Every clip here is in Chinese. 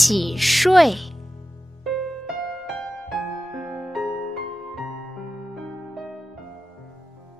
起睡。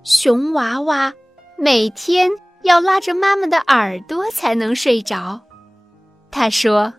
熊娃娃每天要拉着妈妈的耳朵才能睡着。他说：“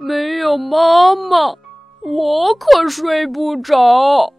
没有妈妈，我可睡不着。”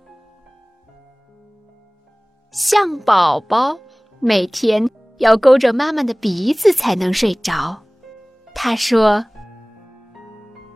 象宝宝每天要勾着妈妈的鼻子才能睡着。他说：“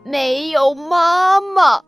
没有妈妈，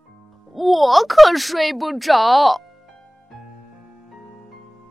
我可睡不着。”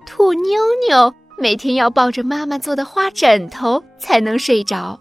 兔妞妞每天要抱着妈妈做的花枕头才能睡着。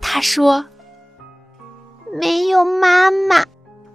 她说：“没有妈妈，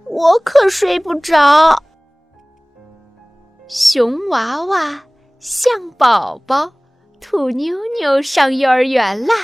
我可睡不着。”熊娃娃、象宝宝、兔妞妞上幼儿园啦，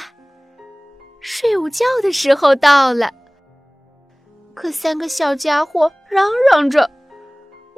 睡午觉的时候到了。可三个小家伙嚷嚷着：“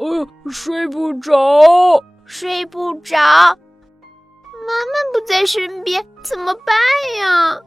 呃，睡不着。”睡不着，妈妈不在身边，怎么办呀？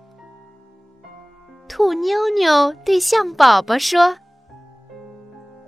兔妞妞对象宝宝说：“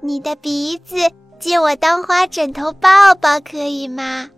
你的鼻子借我当花枕头抱抱，可以吗？”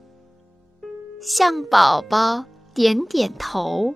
象宝宝点点头。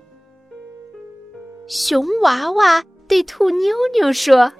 熊娃娃对兔妞妞说：“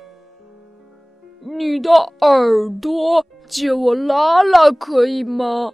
你的耳朵借我拉拉，可以吗？”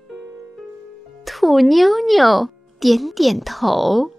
兔妞妞点点头，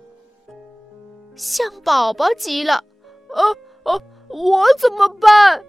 象宝宝急了：“呃呃，我怎么办？”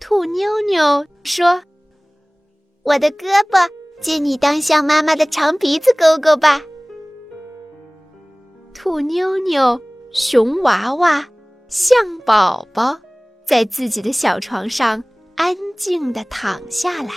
兔妞妞说：“我的胳膊借你当象妈妈的长鼻子勾勾吧。”兔妞妞、熊娃娃、象宝宝在自己的小床上安静的躺下来。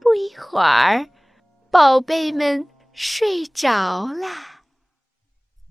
不一会儿，宝贝们睡着了。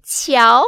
瞧，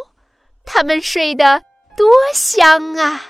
他们睡得多香啊！